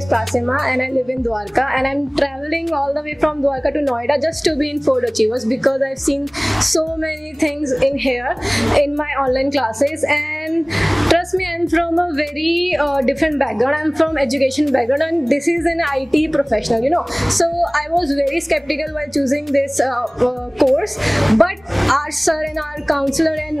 is Prasima and I live in Dwarka and I'm traveling all the way from Dwarka to Noida just to be in 4Achievers because I've seen so many things in here in my online classes and trust me I'm from a very uh, different background. I'm from education background and this is an IT professional, you know. So I was very skeptical while choosing this uh, uh, course but our sir and our counselor and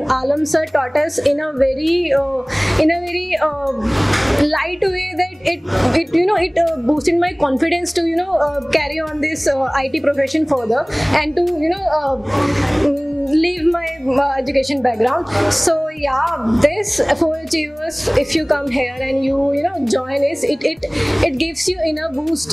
Alam sir taught us in a very uh, in a very uh, light way that it it you know it uh, boosted my confidence to you know uh, carry on this uh, IT profession further and to you know uh, leave my uh, education background. So yeah this 4Achievers if you come here and you you know join us, it it it gives you inner boost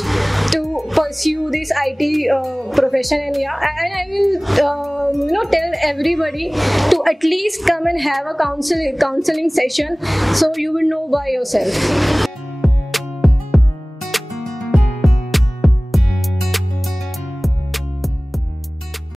to pursue this IT uh, profession. And yeah and I will um, you know tell everybody to at least come and have a counsel counseling session so you will know by yourself